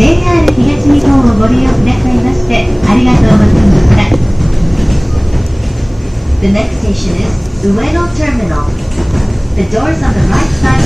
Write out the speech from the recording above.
JR 東日本をご利用くださいましてありがとうございました The next station is Ueno Terminal. The doors on the right side.